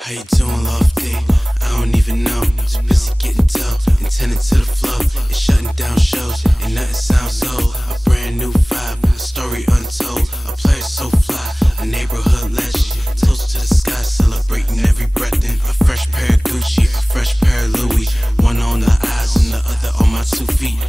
How you doing, lofty? I don't even know. Too busy getting tough, intended to the flow. It's shutting down shows, and nothing sounds old. A brand new vibe, a story untold. A player so fly, a neighborhood legend. Toast to the sky, celebrating every breath in. A fresh pair of Gucci, a fresh pair of Louis. One on the eyes and the other on my two feet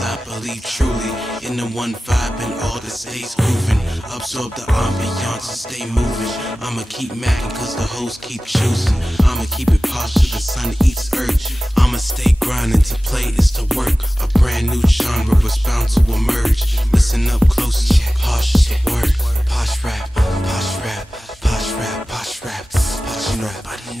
believe truly in the one vibe and all that stays moving. Absorb the ambiance and stay moving. I'ma keep macking cause the hoes keep choosing. I'ma keep it posh the sun eats earth. I'ma stay grinding to play is to work. A brand new genre was bound to emerge. Listen up close, posh is the word. Posh rap, posh rap, posh rap, posh rap. Posh you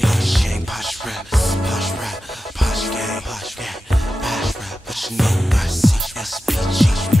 posh gang, posh rap, posh rap, posh gang, posh rap, posh rap, but you know us. As bitches.